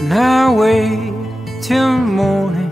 And I wait till morning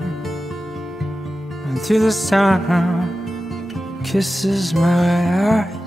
until the sun kisses my eyes.